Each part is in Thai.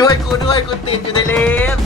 ช่วยกูด้วยกูติดอยู่ในเลฟ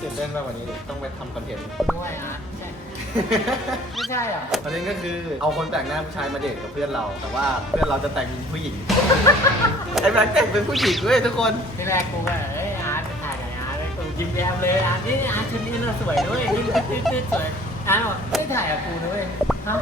ตื่นเต้นมากกว่านี้ดิต้องไปทำคอนเทนต์ ด้วยนะใช่ไม่ใช่เหรอประเด็นก็คือเอาคนแต่งหน้าผู้ชายมาเดทกับเพื่อนเรา แต่ว่าเพื่อนเราจะแต่งเป็นผู้หญิง ไอ้แบงค์แต่งเป็นผู้หญิงเว้ยทุกคน ที่แรกกูก็เอ้ยอาร์ตจะถ่ายกับอาร์ตเลยกูยิ้มแย้มเลยอาร์ตนี่อาร์ตชุดนี้เราสวยด้วยยิ้มตื้อๆสวยอาร์ตบอกไม่ถ่ายกับกูนะเว้ย เอ้า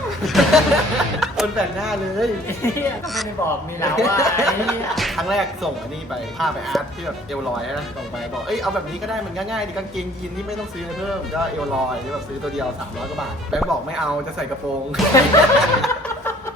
คนแต่งหน้าเลยเฮียก็ไม่ได้บอกมีแล้วว่าไอ้เหี้ยครั้งแรกส่งอันนี้ไปภาพไปอาร์ตที่แบบเอวลอยนะส่งไปบอกเอ้ยเอาแบบนี้ก็ได้มันง่ายๆดีกางเกงยีนนี่ไม่ต้องซื้ออะไรเพิ่มก็เอวลอยที่แบบซื้อตัวเดียว300กว่าบาทแบงค์บอกไม่เอาจะใส่กระโปรง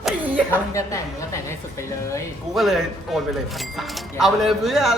ไอ้เหี้ยถ้ามึงจะแต่งมึงก็แต่งให้สุดไปเลย กูก็เลยโอนไปเลยพันสามเอาไปเลยเพื่อน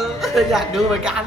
อยากดูเหมือนกัน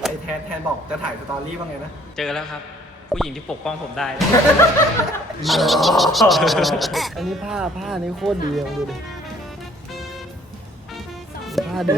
ไอ้แทนแทนบอกจะถ่ายสตอรี่ว่าไงนะ เจอแล้วครับ ผู้หญิงที่ปกป้องผมได้ อันนี้ผ้าผ้านี้โคตรดีลองดูดิผ้าดี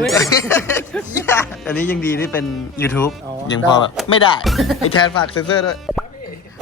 อันนี้ยังดีที่เป็น YouTube อ๋อยังพอแบบไม่ได้ ไอ้แทนฝากเซ็นเซอร์ด้วย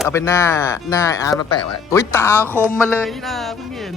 เอาเป็นหน้าหน้าอาร์ตมาแปะไว้อุ้ยตาคมมาเลยนี่นาเพิ่งเห็น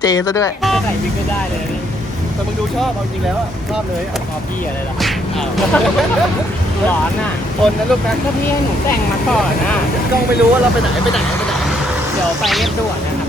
เจซะด้วย ใส่วิกก็ได้เลยนี่ แต่มึงดูชอบเอาจริงแล้วอะชอบเลยอะพอพี่อะไรล่ะร้อนอะคนนะลูกนะก็พี่ให้หนูแต่งมาก่อนนะกล้องไม่รู้ว่าเราไปไหนไปไหนไปไหน เดี๋ยวไปเรียบด่วนนะครับ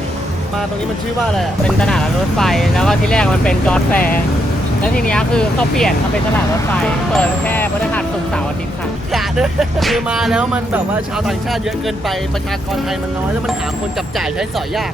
มาตรงนี้มันชื่อว่าอะไรอะเป็นตลาดรถไฟ แล้วก็ที่แรกมันเป็นจอร์ดแฟร์ แล้วทีเนี้ยคือเขาเปลี่ยนมาเป็นตลาดรถไฟ เปิดแค่พฤหัสศุกร์เสาร์อาทิตย์ค่ะอย่าด้วยคือมาแล้วมันแบบว่าชาวต่างชาติเยอะเกินไปประชากรไทยมันน้อยแล้วมันหาคนจับจ่ายใช้สอยยาก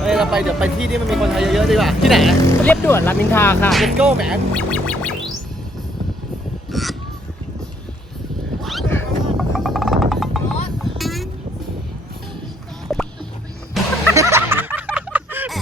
เฮ้ยเราไปเดี๋ยวไปที่ที่มันมีคนไทยเยอะๆดีกว่า ที่ไหนอะเรียบด่วนรามอินทราค่ะ Let's go man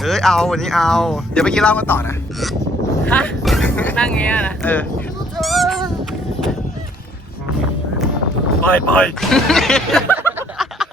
เอ้ยเอาวันนี้เอา เดี๋ยวไปกินเหล้ากันต่อนะ ฮะ นั่งเงี้ยนะ เออปล่อยปล่อย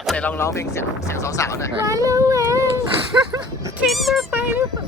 ไหนลองร้องเพลงเสียงเสียงสาวๆหน่อย คิดมากไปหรือเปล่า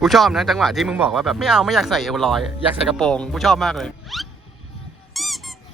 กูชอบนะจังหวะที่มึงบอกว่าแบบไม่เอาไม่อยากใส่เอวลอย อยากใส่กระโปรงกูชอบมากเลย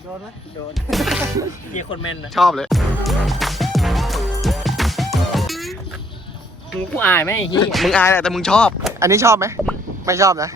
โดนไหมโดนมีคนเมนนะชอบเลยมึงกูอายไหมไอ้เหี้ยมึงอายแหละแต่มึงชอบ อันนี้ชอบไหมไม่ชอบนะ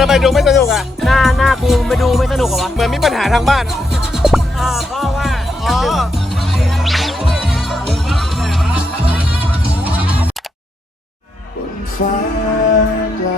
ทำไมดูไม่สนุกอะ หน้าหน้ากูไปดูไม่สนุกเหรอวะเหมือนมีปัญหาทางบ้าน อ่าเพราะว่าอ๋อฟ้าไกล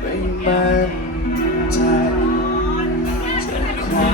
ไม่มั่นใจจะคว้า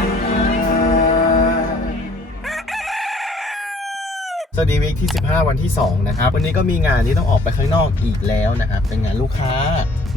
สวัสดีวีคที่ 15 วันที่ 2 นะครับ วันนี้ก็มีงานที่ต้องออกไปข้างนอกอีกแล้วนะครับ เป็นงานลูกค้า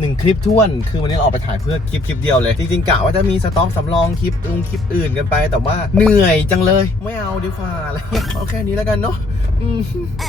1 คลิปท้วน คือวันนี้เราออกไปถ่ายเพื่อคลิปคลิปเดียวเลย จริงๆกะว่าจะมีสต็อกสำรองคลิปลงคลิปอื่นกันไป แต่ว่าเหนื่อยจังเลย ไม่เอาดีกว่าอะไรเงี้ยเอาแค่นี้แล้วกันเนาะ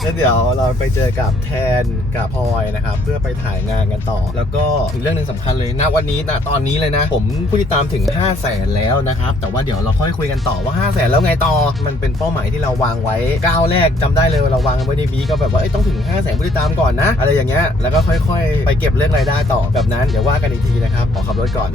แล้วเดี๋ยวเราไปเจอกับแทนกับพลอยนะครับเพื่อไปถ่ายงานกันต่อ แล้วก็อีกเรื่องหนึ่งสำคัญเลยนะวันนี้นะตอนนี้เลยนะ ผมผู้ติดตามถึง 5 0 0แสนแล้วนะครับ แต่ว่าเดี๋ยวเราค่อยคุยกันต่อว่า 5 0 0แสนแล้วไงต่อ มันเป็นเป้าหมายที่เราวางไว้ก้าวแรกจำได้เลยเราวางไว้ในบีก็แบบว่าต้องถึง 5 0 0แสนผู้ติดตามก่อนนะ อะไรอย่างเงี้ยแล้วก็ค่อย ๆ ไปเก็บเรื่องรายได้ต่อแบบนั้นเดี๋ยวว่ากันอีกทีนะครับขอขับรถก่อน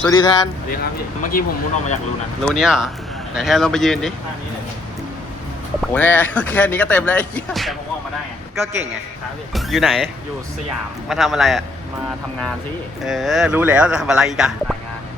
สวัสดีแทนสวัสดีครับพี่ เมื่อกี้ผมมุดออกมาจากรูนะรูเนี้ยเหรอไหนแทนลองไปยืนดิท่านี้เลยโอ้แน่แค่นี้ก็เต็มเลยไอ้เหี้ยแต่ผมออกมาได้ไงก็เก่งไงครับพี่ อยู่ไหน อยู่สยาม มาทำอะไรอะ มาทำงานสิเออ รู้แล้วจะทำอะไรอีกอะ ถ่ายงานเนี่ย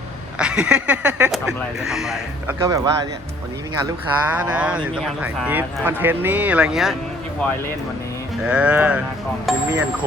ทำอะไรจะทำอะไร แล้วก็แบบว่าเนี่ยวันนี้มีงานลูกค้านะอ๋อวันนี้มีงานลูกค้าเดี๋ยวจะมถ่ยคลิปใช่คอนเทนต์นี่อะไรเงี้ย ป็นพี่พลอยเล่นวันนี้ เออหน้ากล้องพิมเมียนโค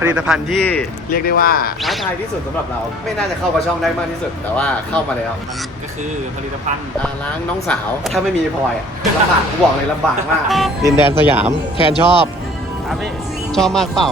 ผลิตภัณฑ์ที่เรียกได้ว่า ท้าทายที่สุดสำหรับเรา ไม่น่าจะเข้ามาช่องได้มากที่สุด แต่ว่าเข้ามาแล้วมันก็คือผลิตภัณฑ์ อ่าล้างน้องสาว ถ้าไม่มีพลอยอะลำบากกูบอกเลยลำบากมากดินแดนสยามแทนชอบ ครับพี่ชอบมากเปล่า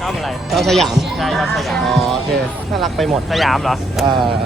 ชอบอะไรชอบสยาม ใช่ครับสยาม อ๋อโอเค น่ารักไปหมด สยามเหรอ เออ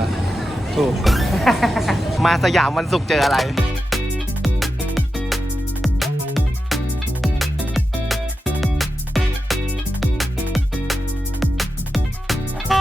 ถูก มาสยามวันศุกร์เจออะไร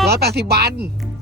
ร้อยแปดสิบวัน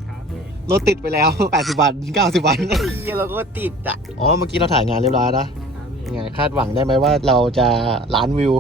ครับพี่รถติดไปแล้วแปดสิบวันเก้าสิบวันเฮียเราก็ติดอะ อ๋อ เมื่อกี้เราถ่ายงานเรียบร้อยนะครับพี่ยังไงคาดหวังได้ไหมว่าเราจะล้านวิว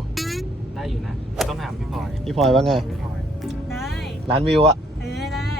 ได้อยู่นะ ต้องถามพี่พลอย พี่พลอยว่าไงพี่พลอยได้ล้านวิวอะเออได้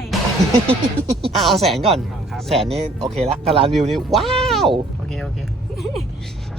อะเอาแสนก่อนครับแสนนี่โอเคละถ้าล้านวิวนี่ว้าว โอเค โอเค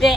เด็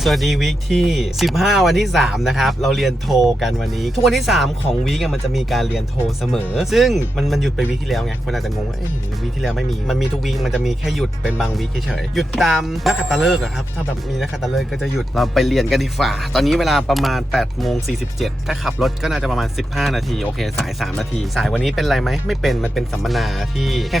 สวัสดีวีคที่ 15 วันที่ 3 นะครับ เราเรียนโทกันวันนี้ ทุกวันที่ 3 ของวีคอะมันจะมีการเรียนโทเสมอ ซึ่งมันมันหยุดไปวีคที่แล้วไงคนอาจจะงงว่าเอ๊ะวีคที่แล้วไม่มี มันมีทุกวีคมันจะมีแค่หยุดเป็นบางวีคเฉยๆหยุดตามนักขัตฤกษ์อะครับถ้าแบบมีนักขัตฤกษ์ก็จะหยุดเราไปเรียนกันดีฝ่าตอนนี้เวลาประมาณ8โมง47 ถ้าขับรถก็น่าจะประมาณ 15 นาทีโอเคสาย 3 นาที สายวันนี้เป็นไรไหมไม่เป็นมันเป็นสัมมนาที่แค่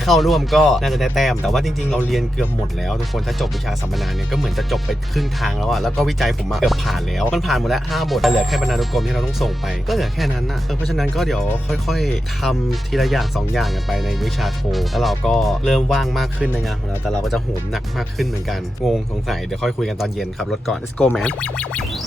เข้าร่วมก็น่าจะได้แต้มแต่ว่าจริงๆเราเรียนเกือบหมดแล้วทุกคนถ้าจบวิชาสัมมนาเนี่ยก็เหมือนจะจบไปครึ่งทางแล้วอะแล้วก็วิจัยผมอะเกือบผ่านแล้ว มันผ่านหมดแล้ว5บทแต่เหลือแค่บรรณานุกรมที่เราต้องส่งไป ก็เหลือแค่นั้นนะเออเพราะฉะนั้นก็เดี๋ยวค่อยๆทำทีละอย่างสองอย่างกันไปในวิชาโทแล้วเราก็เริ่มว่างมากขึ้นในงานของเรา แต่เราก็จะโหมหนักมากขึ้นเหมือนกัน งงสงสัย เดี๋ยวค่อยคุยกันตอนเย็นครับรถก่อน let's go man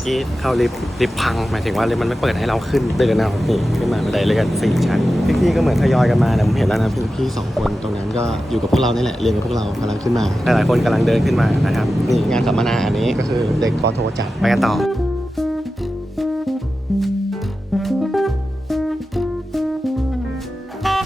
กี้เข้าลิฟต์ลิฟต์พังหมายถึงว่าลิฟต์มันไม่เปิดให้เราขึ้นเดินเอานี่ขึ้นมาบันไดเลยกันสี่ชั้นพี่ๆก็เหมือนทยอยกันมานะผมเห็นแล้วนะพี่ๆสองคนตรงนั้นก็อยู่กับพวกเรานี่แหละเรียนกับพวกเรากำลังขึ้นมาหลายๆคนกำลังเดินขึ้นมานะครับนี่งานสัมมนาอันนี้ก็คือเด็กปอโทจัดไปกันต่อ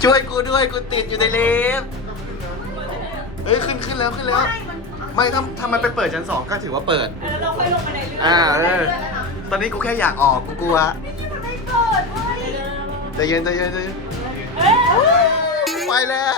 ช่วยกูด้วยกูติดอยู่ในลิฟต์เฮ้ยขึ้นขึ้นแล้วขึ้นแล้ว ไม่ถ้าถ้ามันไปเปิดชั้นสองก็ถือว่าเปิด แล้วเราค่อยลงมาในเรืออ่าอ่าเออตอนนี้กูแค่อยากออกกูกลัวมันไม่เปิดเว้ยใจเย็นใจเย็นใจเย็นเอ้ยไปแล้ว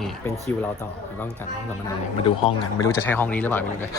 นี่เป็นคิวเราต่อเราต้องจัดห้องสัมมนามาดูห้องกันไม่รู้จะใช่ห้องนี้หรือเปล่าไม่รู้เลย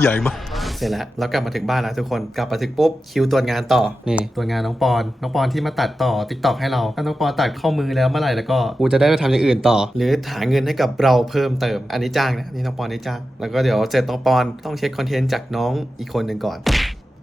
ใหญ่มากเสร็จแล้วเรากลับมาถึงบ้านแล้วทุกคนกลับมาถึงปุ๊บคิวตรวจงานต่อนี่ตรวจงานน้องปอนน้องปอนที่มาตัดต่อติ๊กตอกให้เราถ้าน้องปอนตัดเข้ามือแล้วเมื่อไหร่แล้วก็กูจะได้ไปทำอย่างอื่นต่อ หรือหาเงินให้กับเราเพิ่มเติม อันนี้จ้างนะอันนี่น้องปอนนี่จ้างแล้วก็เดี๋ยวเสร็จน้องปอนต้องเช็คคอนเทนต์จากน้องอีกคนหนึ่งก่อน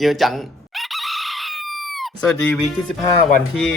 เยอะจัง สวัสดีวีคที่ 15 วันที่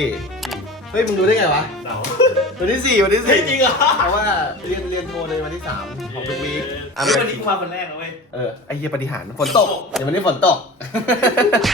เฮ้ยมึงดูได้ไงวะเสา วันที่4วันที่เฮ้ย4จริงเหรอ เพราะว่าเรียนเรียนโทรในวันที่3ของทุกวีคอะเฮ้ยวันนี้กูมาคนแรกนะเว้ย เออไอเหี้ยปฏิหารย์ฝนตก เดี๋ยววันนี้ฝนตก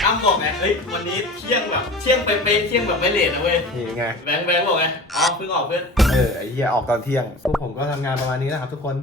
อ้ำบอกไง เฮ้ย วันนี้เที่ยงแบบ เที่ยงเป๊ะๆเที่ยงแบบไม่เลทนะเว้ย นี่ไง แบงค์แบงค์บอกไงอ๋อเพิ่งออกเพื่อน เออไอเหี้ยออกตอนเที่ยงพวกผมก็ทำงานประมาณนี้นะครับทุกคน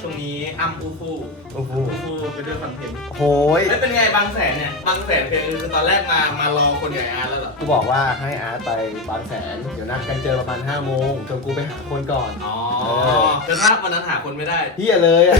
ช่วงนี้อ้ำอูฟูโอ้โหอูฟูไปด้วยคอนเทนต์โหยเฮ้ยเป็นไงบางแสนเนี่ยบางแสนเป็นคือตอนแรกมามารอคนใหญ่อาร์ตแล้วเหรอกูบอกว่าให้อาร์ตไปบางแสน เดี๋ยวนัดกันเจอประมาณ5โมงจนกูไปหาคนก่อนอ๋อเออแต่ถ้าวันนั้นหาคนไม่ได้เฮียเลยอะ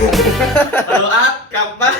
เอออาร์ตกลับบ้าน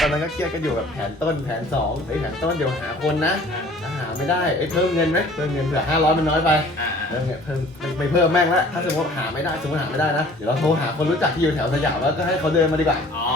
ตอนนั้นก็เครียดกันอยู่แบบแผนต้นแผนสองเฮ้ยแผนต้นเดี๋ยวหาคนนะถ้าหา ไม่ได้เอ้ยเพิ่มเงินไหมเพิ่มเงินเผื่อห้าร้อยมันน้อยไปอ่าเพิ่มเงินเพิ่มไม่ไม่เพิ่มแม่งละถ้าสมมติหาไม่ได้สมมติหาไม่ได้นะเดี๋ยวเราโทรหาคนรู้จักที่อยู่แถวสยามแล้วก็ให้เขาเดินมาดีกว่าอ๋อ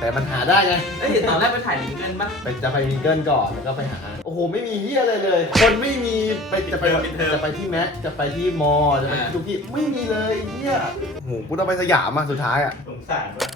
แต่มันหาได้ไงเอ้ยตอนแรกไปถ่ายลิงเกิลปะไปจะไปวิงเกิลก่อนแล้วก็ไปหา โอ้โหไม่มีเฮียอะไรเลย คนไม่มีไปจะไปปิดเทอมจะไปที่แม็กจะไปที่มอจะไปอ่าทุกที่ไม่มีเลยเฮียโอ้โหกูต้องไปสยามมาสุดท้ายอะสงสารว่ะ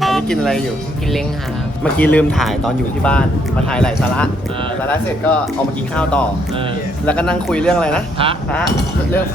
อันนี้กินอะไรอยู่กินเล้งครับ เมื่อกี้ลืมถ่ายตอนอยู่ที่บ้าน มาถ่ายหลายสาระอ่าสาระเสร็จก็เอามากินข้าวต่อ เออ แล้วก็นั่งคุยเรื่องอะไรนะพระ พระเรื่อง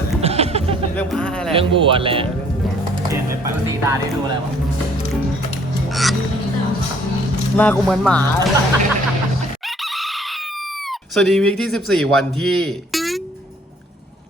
เรื่องพระอะไรเรื่องบวชแหละเรื่องบวชเรียนไม่ไปปกติตาได้ดูอะไรวะหน้ากูเหมือนหมา สวัสดีวีคที่ 14 วันที่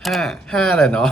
5 5เลยเนาะ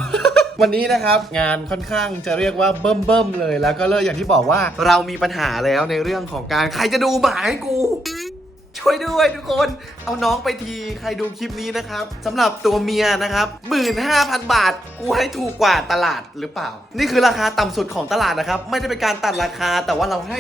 วันนี้นะครับงานค่อนข้างจะเรียกว่าเบิ่มเบิ่มๆเลย แล้วก็เลิกอย่างที่บอกว่าเรามีปัญหาแล้วในเรื่องของการใครจะดูหมาให้กู ช่วยด้วยทุกคน เอาน้องไปทีใครดูคลิปนี้นะครับสำหรับตัวเมียนะครับ15,000 บาท กูให้ถูกกว่าตลาดหรือเปล่า นี่คือราคาต่ำสุดของตลาดนะครับ ไม่ได้เป็นการตัดราคา แต่ว่าเราให้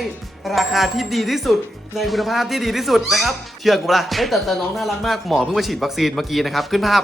ราคาที่ดีที่สุดในคุณภาพที่ดีที่สุดนะครับ เชื่อกูปะล่ะเฮ้ยแต่แต่น้องน่ารักมากหมอเพิ่งมาฉีดวัคซีนเมื่อกี้นะครับขึ้นภาพ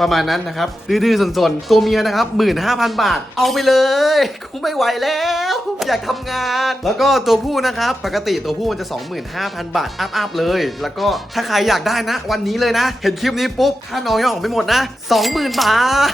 ประมาณนั้นนะครับ ดื้อๆสนๆ ตัวเมียนะครับ 15,000 บาท เอาไปเลยกูไม่ไหวแล้ว อยากทำงาน แล้วก็ตัวผู้นะครับ ปกติตัวผู้มันจะ 25,000 บาทอัพๆเลย แล้วก็ถ้าใครอยากได้นะ วันนี้เลยนะ เห็นคลิปนี้ปุ๊บ ถ้าน้องยังออกไม่หมดนะ 20,000 บาท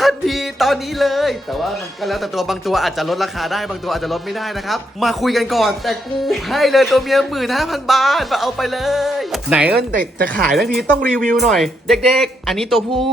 ทันทีตอนนี้เลย แต่ว่ามันก็แล้วแต่ตัวบางตัวอาจจะลดราคาได้บางตัวอาจจะลดไม่ได้นะครับ มาคุยกันก่อน แต่กูให้เลยตัวเมียหมื่นห้าพันบาทมาเอาไปเลย ไหนเอิ้นแต่จะขายทั้งทีต้องรีวิวหน่อย เด็กๆ อันนี้ตัวผู้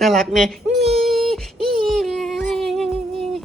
น่ารักเนี่ย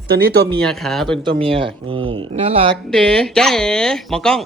ตัวนี้ตัวเมียครับตัวนี้ตัวเมียอืมน่ารักเด้แจ๋มองกล้อง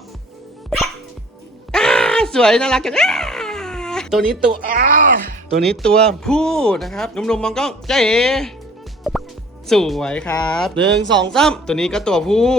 อสวยน่ารักจังตัวนี้ตัวอ้า ตัวนี้ตัวผู้นะครับหนุ่มๆมองกล้องเจ๋สวยครับหนึ่งสองสามตัวนี้ก็ตัวผู้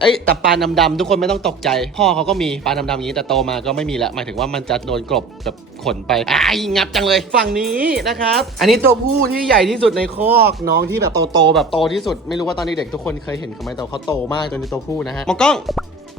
เอ้ยแต่ปลาดำๆทุกคนไม่ต้องตกใจ พ่อเขาก็มีปลาดำๆอย่างนี้แต่โตมาก็ไม่มีแล้วหมายถึงว่ามันจะโดนกลบแบบขนไปอ้ายงับจังเลยฝั่งนี้นะครับ อันนี้ตัวผู้ที่ใหญ่ที่สุดในคอกน้องที่แบบโตๆแบบโตที่สุด ไม่รู้ว่าตอนเด็กๆทุกคนเคยเห็นเขาไหมแต่เขาโตมากตัวนี้ตัวผู้นะฮะมองกล้อง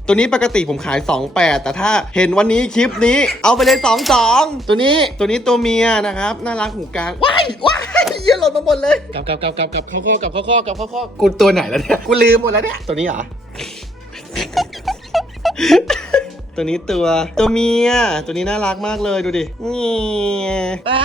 ตัวนี้ปกติผมขาย 28 แต่ถ้าเห็นวันนี้คลิปนี้เอาไปเลย 22 ตัวนี้ตัวนี้ตัวเมียนะครับ น่ารักหูกลางว้ายว้ายเยี่ยหล่นมาหมดเลยกลับกลับกลับกลับกลับเข้าข้อกลับเข้าข้อกลับเข้าข้อกูตัวไหนแล้วเนี่ยกูลืมหมดแล้วเนี่ยตัวนี้เหรอ ตัวนี้ตัวตัวเมียตัวนี้น่ารักมากเลยดูดินี่อ้า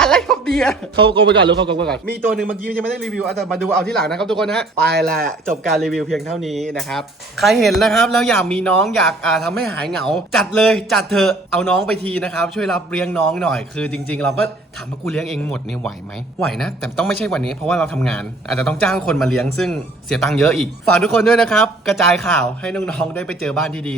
อะไรครับเดียเขาโกงไปก่อนลูกเขาโกงไปก่อนมีตัวหนึ่งเมื่อกี้ยังไม่ได้รีวิวเอาแต่มาดูเอาที่หลังนะครับทุกคนนะฮะไปละจบการรีวิวเพียงเท่านี้นะครับใครเห็นนะครับแล้วอยากมีน้องอยากอ่าทำให้หายเหงา จัดเลยจัดเถอะเอาน้องไปทีนะครับช่วยรับเลี้ยงน้องหน่อยคือจริง ๆ เราก็ถามว่ากูเลี้ยงเองหมดเนี่ยไหวไหมไหวนะ แต่ต้องไม่ใช่วันนี้เพราะว่าเราทำงาน อาจจะต้องจ้างคนมาเลี้ยงซึ่งเสียตังค์เยอะอีก ฝากทุกคนด้วยนะครับ กระจายข่าวให้น้องๆได้ไปเจอบ้านที่ดี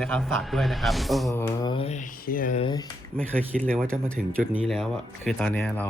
นะครับ ฝากด้วยนะครับ โอ้ยเฮ้ยไม่เคยคิดเลยว่าจะมาถึงจุดนี้แล้วอะคือตอนนี้เรา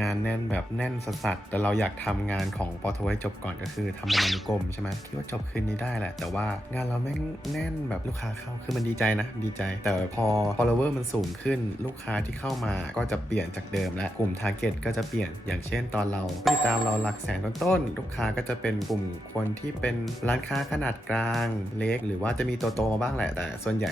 งานแน่นแบบแน่นสัสๆแต่เราอยากทำงานของปอทให้จบก่อนก็คือทำประมาณกรมใช่ไหมคิดว่าจบคืนนี้ได้แหละ แต่ว่างานเราแม่งแน่นแบบลูกค้าเข้าคือมันดีใจนะ ดีใจ แต่พอ follower มันสูงขึ้นลูกค้าที่เข้ามาก็จะเปลี่ยนจากเดิมแล้วะกลุ่ม target ก็จะเปลี่ยน อย่างเช่นตอนเราติดตามเราหลักแสนต้นๆลูกค้าก็จะเป็นกลุ่มคนที่เป็นร้านค้าขนาดกลางเล็ก หรือว่าจะมีตัวโตมาบ้างแหละ แต่ส่วนใหญ่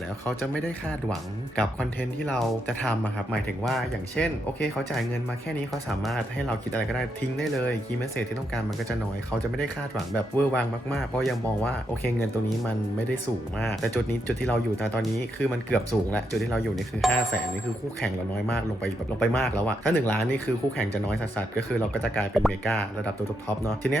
แล้วเขาจะไม่ได้คาดหวังกับคอนเทนต์ที่เราจะทำครับหมายถึงว่าอย่างเช่นโอเคเขาจ่ายเงินมาแค่นี้เขาสามารถให้เราคิดอะไรก็ได้ทิ้งได้เลยคีย์เมสเซจที่ต้องการมันก็จะน้อย เขาจะไม่ได้คาดหวังแบบเวอร์วังมากๆเพราะยังมองว่าโอเคเงินตรงนี้มันไม่ได้สูงมาก แต่จุดนี้จุดที่เราอยู่แต่ตอนนี้คือมันเกือบสูงแล้วจุดที่เราอยู่นี่คือ 5 0 0แสนนี่คือคู่แข่งเราน้อยมากลงไปแบบลงไปมากแล้วอะถ้า1 ล้านนี่คือคู่แข่งจะน้อยสัสๆก็คือเราก็จะกลายเป็นเมการะดับตัวท็อปเนาะทีเนี้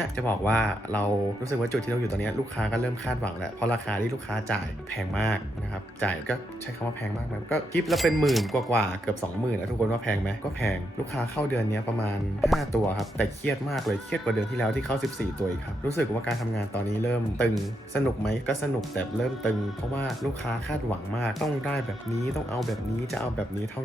ยจะบอกว่าเรารู้สึกว่าจุดที่เราอยู่ตอนนี้ลูกค้าก็เริ่มคาดหวังแล้วเพราะราคาที่ลูกค้าจ่ายแพงมากนะครับจ่ายก็ใช้คำว่าแพงมากไหมก็กิฟต์ละเป็นหมื่นกว่าๆเกือบ 20,000นะทุกคนว่าแพงไหมก็แพงลูกค้าเข้าเดือนนี้ประมาณ 5 ตัวครับแต่เครียดมากเลยเครียดกว่าเดือนที่แล้วที่เข้า 14 ตัวอีกครับรู้สึกว่าการทำงานตอนนี้เริ่มตึงสนุกไหมก็สนุกแต่เริ่มตึง เพราะว่าลูกค้าคาดหวังมากต้องได้แบบนี้ต้องเอาแบบนี้จะเอาแบบนี้เท่า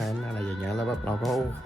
นั้นอะไรอย่างเงี้ยแล้วแบบเราก็โอ้โห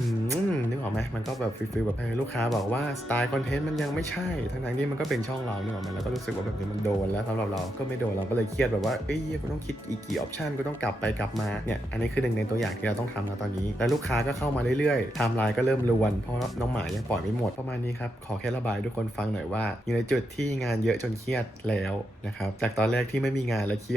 อืมนึกออกไหมมันก็แบบฟิลๆแบบลูกค้าบอกว่าสไตล์คอนเทนต์มันยังไม่ใช่ ทั้งนั้นที่มันก็เป็นช่องเรานึกออกไหมแล้วก็รู้สึกว่าแบบนี้มันโดนแล้วสำหรับเราก็ไม่โดนเราก็เลยเครียดแบบว่าเอ้ยกูต้องคิดอีกกี่ออปชันกูต้องกลับไปกลับมาเนี่ยอันนี้คือหนึ่งในตัวอย่างที่เราต้องทำนะตอนนี้แล้วลูกค้าก็เข้ามาเรื่อยๆไทม์ไลน์ก็เริ่มรวนเพราะน้องหมายังปล่อยไม่หมดประมาณนี้ครับขอแค่ระบายให้ทุกคนฟังหน่อยว่าอยู่ในจุดที่งานเยอะจนเครียดแล้วนะครับจากตอนแรกที่ไม่มีงานแล้วเครี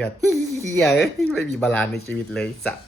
ยดเฮียไม่มีบาลานซ์ในชีวิตเลยสัตว์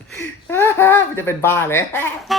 มันจะเป็นบ้าเลย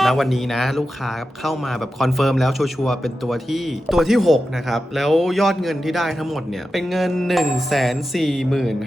แล้ววันนี้นะ ลูกค้าเข้ามาแบบคอนเฟิร์มแล้วชัวร์เป็นตัวที่ตัวที่ 6 นะครับ แล้วยอดเงินที่ได้ทั้งหมดเนี่ย เป็นเงิน 1 4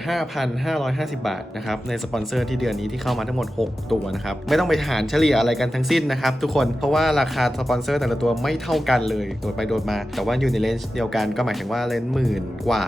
5 5 5 5 0 บาทนะครับ ในสปอนเซอร์ที่เดือนนี้ที่เข้ามาทั้งหมด 6 ตัวนะครับ ไม่ต้องไปหารเฉลี่ยอะไรกันทั้งสิ้นนะครับ ทุกคนเพราะว่าราคาสปอนเซอร์แต่ละตัวไม่เท่ากันเลยโดดไปโดดมา แต่ว่าอยู่ในเลนส์เดียวกันก็หมายถึงว่าเลนส์หมื่นกว่า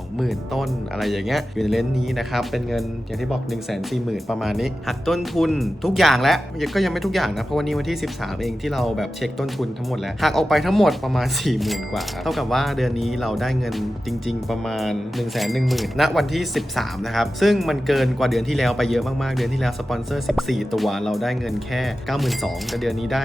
20,000 ต้นอะไรอย่างเงี้ยอยู่ในเลนส์นี้นะครับเป็นเงินอย่างที่บอก 1 4 0 0 0 0 ประมาณนี้หักต้นทุนทุกอย่างแล้วก็ยังไม่ทุกอย่างนะเพราะวันนี้วันที่ 13 เองที่เราแบบเช็คต้นทุนทั้งหมดแล้วหักออกไปทั้งหมดประมาณ 40,000 กว่า เท่ากับว่าเดือนนี้เราได้เงินจริง ๆ ประมาณ 1 1 0 0 0 0ณวันที่ 13 นะครับ ซึ่งมันเกินกว่าเดือนที่แล้วไปเยอะมากๆ เดือนที่แล้วสปอนเซอร์ 14 ตัว เราได้เงินแค่ 92,000แต่เดือนนี้ได้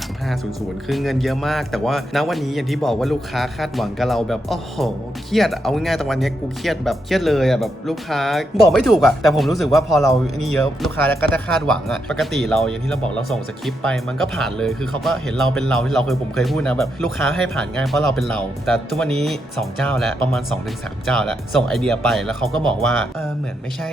113,500 คือเงินเยอะมาก แต่ว่าณวันนี้อย่างที่บอกว่าลูกค้าคาดหวังกับเราแบบโอ้โหเครียดเอาง่ายๆแต่วันนี้กูเครียดแบบเครียดเลยอะแบบลูกค้าบอกไม่ถูกอะแต่ผมรู้สึกว่าพอเรานี่เยอะลูกค้าก็จะคาดหวังอะปกติเราอย่างที่เราบอกเราส่งสคริปไปมันก็ผ่านเลยคือเขาก็เห็นเราเป็นเราที่เราเคยผมเคยพูดนะแบบลูกค้าให้ผ่านง่ายเพราะเราเป็นเรา แต่ทุกวันนี้ 2 เจ้าแล้วประมาณ 2-3 เจ้าแล้ว ส่งไอเดียไปแล้วเขาก็บอกว่าเออเหมือนไม่ใช่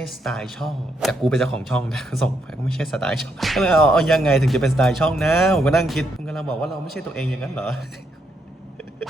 สไตล์ช่องจากกูเป็นเจ้าของช่องนะส่งไปก็ไม่ใช่สไตล์ช่องก็เลยเอาเอายังไงถึงจะเป็นสไตล์ช่องนะผมก็นั่งคิดผมกำลังบอกว่าเราไม่ใช่ตัวเองอย่างนั้นเหรอ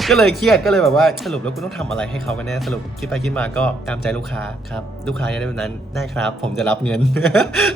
ก็เลยเครียดก็เลยแบบว่าสรุปแล้วคุณต้องทำอะไรให้เขากันแน่สรุปคิดไปคิดมาก็ตามใจลูกค้าครับลูกค้าอยากได้แบบนั้นได้ครับ ผมจะรับเงิน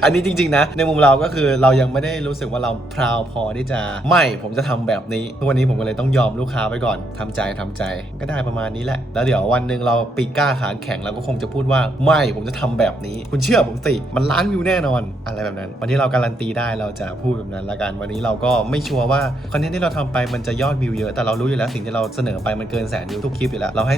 อันนี้จริง ๆ นะ ในมุมเราก็คือเรายังไม่ได้รู้สึกว่าเราพราวพอที่จะไม่ผมจะทำแบบนี้ทุกวันนี้ผมก็เลยต้องยอมลูกค้าไปก่อนทำใจทำใจก็ได้ประมาณนี้แหละ แล้วเดี๋ยววันหนึ่งเราปีกกล้าขาแข็งเราก็คงจะพูดว่าไม่ผมจะทำแบบนี้ คุณเชื่อผมสิมันล้านวิวแน่นอนอะไรแบบนั้น วันที่เราการันตีได้เราจะพูดแบบนั้นละกันวันนี้เราก็ไม่ชัวร์ว่าคอนเทนต์ที่เราทำไปมันจะยอดวิวเยอะแต่เรารู้อยู่แล้วสิ่งที่เราเสนอไปมันเกินแสนวิวทุกคลิปอยู่แล้ว เราให้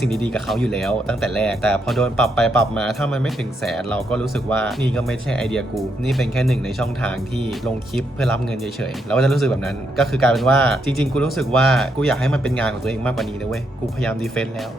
สิ่งดีๆกับเขาอยู่แล้วตั้งแต่แรก แต่พอโดนปรับไปปรับมาถ้ามันไม่ถึงแสนเราก็รู้สึกว่านี่ก็ไม่ใช่ไอเดียกู นี่เป็นแค่หนึ่งในช่องทางที่ลงคลิปเพื่อรับเงินเฉยๆเราก็จะรู้สึกแบบนั้น ก็คือกลายเป็นว่าจริง ๆ กูรู้สึกว่ากูอยากให้มันเป็นงานของตัวเองมากกว่านี้นะเว้ยกูพยายามดีเฟนต์แล้ว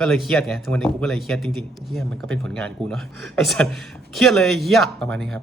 ก็เลยเครียดไงทุกวันนี้กูก็เลยเครียดจริงๆเฮียมันก็เป็นผลงานกูเนาะไอ้สัตว์เครียดเลยเฮียประมาณนี้ครับ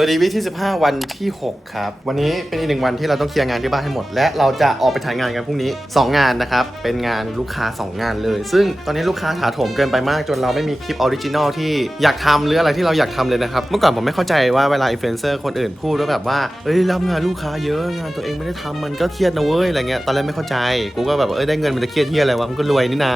วัสดีวิที่ 15 วันที่ 6 ครับ วันนี้เป็นอีกหนึ่งวันที่เราต้องเคลียร์งานที่บ้านให้หมด และเราจะออกไปถ่ายงานกันพรุ่งนี้ 2 งานนะครับ เป็นงานลูกค้า 2 งานเลย ซึ่งตอนนี้ลูกค้าถาโถมเกินไปมากจนเราไม่มีคลิปออริจินอลที่อยากทำหรืออะไรที่เราอยากทำเลยนะครับ เมื่อก่อนผมไม่เข้าใจว่าเวลาอินฟลูเอนเซอร์คนอื่นพูดว่าแบบว่าเอ้ยรับงานลูกค้าเยอะงานตัวเองไม่ได้ทำมันก็เครียดนะเว้ยอะไรเงี้ยตอนแรกไม่เข้าใจกูก็แบบเอ้ยได้เงินมันจะเครียดที่อะไรวะมันก็รวยนี่นา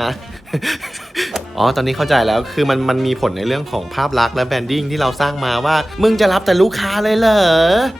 อ๋อตอนนี้เข้าใจแล้วคือมันมันมีผลในเรื่องของภาพลักษณ์และแบรนดิ้งที่เราสร้างมาว่า มึงจะรับแต่ลูกค้าเลยเหรอ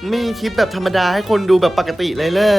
ไม่มีคลิปแบบธรรมดาให้คนดูแบบปกติเลยเหรอ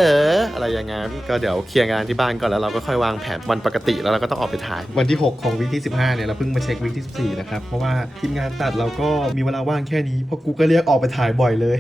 อะไรอย่างงั้น ก็เดี๋ยวเคลียร์งานที่บ้านก่อนแล้วเราก็ค่อยวางแผนวันปกติแล้วเราก็ต้องออกไปถ่าย วันที่ 6 ของวีคที่ 15 เนี่ยเราเพิ่งมาเช็ควีคที่ 14 นะครับ เพราะว่าทีมงานตัดเราก็มีเวลาว่างแค่นี้ เพราะกูก็เรียกออกไปถ่ายบ่อยเลย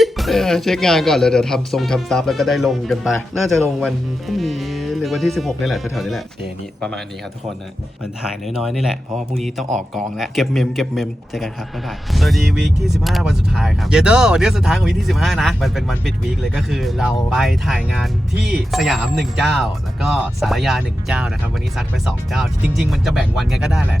เออเช็คงานก่อนเลยเดี๋ยวทำทรงทำซับแล้วก็ได้ลงกันไป น่าจะลงวันพรุ่งนี้ หรือวันที่ 16นี่แหละแถวๆนี้แหละเดี๋ยวนี้ประมาณนี้ครับทุกคนนะมันถ่ายน้อยๆนี่แหละเพราะว่าพรุ่งนี้ต้องออกกองแล้วเก็บเมมเก็บเมมเจอกันครับบ๊ายบายสวัสดีวีคที่ 15 วันสุดท้ายครับเยเดอร์วันนี้สุดท้ายของวีคที่ 15 นะมันเป็นวันปิดวีคเลยก็คือ เราไปถ่ายงานที่สยามหนึ่งเจ้า แล้วก็สารยาหนึ่งเจ้านะครับวันนี้ซัดไปสองเจ้า จริง ๆ มันจะแบ่งวันกันก็ได้แหละ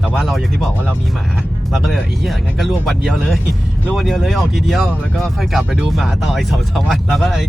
แต่ว่าเราอย่างที่บอกว่าเรามีหมาเราก็เลยไอ้เหี้ยงั้นก็รวบวันเดียวเลยรวบวันเดียวเลยออกทีเดียว แล้วก็ค่อยกลับไปดูหมาต่ออีกสองสามวันเราก็เลย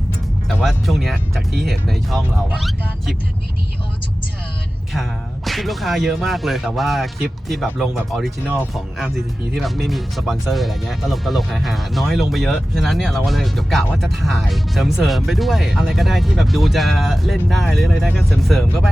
แต่ว่าช่วงเนี้ยจากที่เห็นในช่องเราอะการบันทึกวิดีโอฉุกเฉินครับคลิปลูกค้าเยอะมากเลย แต่ว่าคลิปที่แบบลงแบบออริจินอลของอาร์มซีทีที่แบบไม่มีสปอนเซอร์อะไรเงี้ยตลกตลกๆหาๆน้อยลงไปเยอะฉะนั้นเนี่ยเราก็เลยเดี๋ยวกะว่าจะถ่ายเสริมๆไปด้วย อะไรก็ได้ที่แบบดูจะเล่นได้หรืออะไรได้ก็เสริมๆก็ไป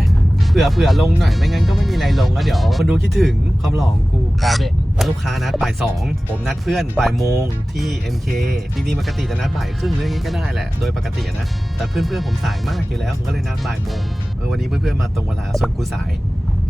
เผื่อเผื่อลงหน่อยไม่งั้นก็ไม่มีอะไรลงแล้วเดี๋ยวคนดูคิดถึงความหล่อของกูครับพี่ลูกค้านัดบ่ายสองผมนัดเพื่อนบ่ายโมงที่ MK จริงๆปกติจะนัดบ่ายครึ่งหรืออย่างงี้ก็ได้แหละ โดยปกติอะนะแต่เพื่อนๆผมสายมากอยู่แล้วผมก็เลยนัดบ่ายโมงเออวันนี้เพื่อนๆมาตรงเวลาส่วนกูสาย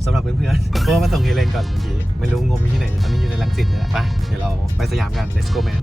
สำหรับเพื่อนๆเพราะว่ามาส่งเฮเลนก่อนเมื่อกี้ไม่รู้งมอยู่ที่ไหน ตอนนี้อยู่ในลังสิตนี่แหละไปเดี๋ยวเราไปสยามกัน let's go man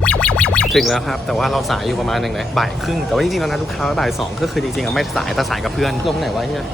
ถึงแล้วครับ แต่ว่าเราสายอยู่ประมาณหนึ่งเลยบ่ายครึ่ง แต่ว่าจริงๆเรานัดลูกค้าไว้บ่ายสองก็คือจริงๆอะไม่สายแต่สายกับเพื่อนลงไหนวะเฮีย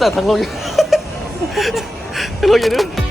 ไอ้สัตว์ทั้งโลงอยู่ทั้งโลงอยู่นู่น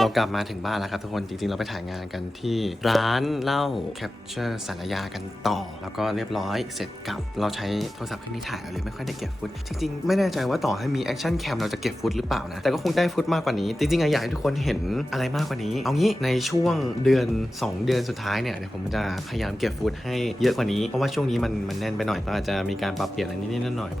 เรากลับมาถึงบ้านแล้วครับทุกคนจริงๆ เราไปถ่ายงานกันที่ร้านเหล้า Capture สารยากันต่อ แล้วก็เรียบร้อยเสร็จกลับ เราใช้โทรศัพท์เครื่องนี้ถ่ายเราเลยไม่ค่อยได้เก็บฟุตจริงๆ ไม่แน่ใจว่าต่อให้มีแอคชั่นแคมเราจะเก็บฟุตหรือเปล่านะ แต่ก็คงได้ฟุตมากกว่านี้ จริงๆอยากให้ทุกคนเห็นอะไรมากกว่านี้ เอางี้ในช่วงเดือน 2 เดือนสุดท้ายเนี่ยเดี๋ยวผมจะพยายามเก็บฟุตให้เยอะกว่านี้เพราะว่าช่วงนี้มันมันแน่นไปหน่อยเราอาจจะมีการปรับเปลี่ยนอะไรนิดๆหน่อยๆเพ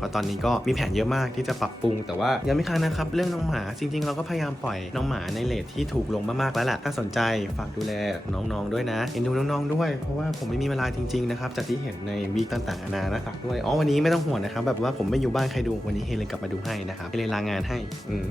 ราะตอนนี้ก็มีแผนเยอะมากที่จะปรับปรุง แต่ว่ายังไม่ค้างนะครับเรื่องน้องหมาจริง ๆ เราก็พยายามปล่อยน้องหมาในเลทที่ถูกลงมากๆแล้วล่ะ ถ้าสนใจฝากดูแลน้องๆด้วยนะเอ็นดูน้องๆด้วย เพราะว่าผมไม่มีเวลาจริงๆนะครับจากที่เห็นในวีคต่างๆนานานะฝากด้วยอ๋อวันนี้ไม่ต้องห่วงนะครับแบบว่าผมไม่อยู่บ้านใครดูวันนี้เฮเลนกลับมาดูให้นะครับเฮเลนลางานให้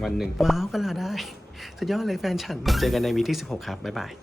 วันหนึ่งว้าวก็ลาได้สุดยอดเลยแฟนฉัน เจอกันในวีคที่ 16 ครับ บ๊ายบาย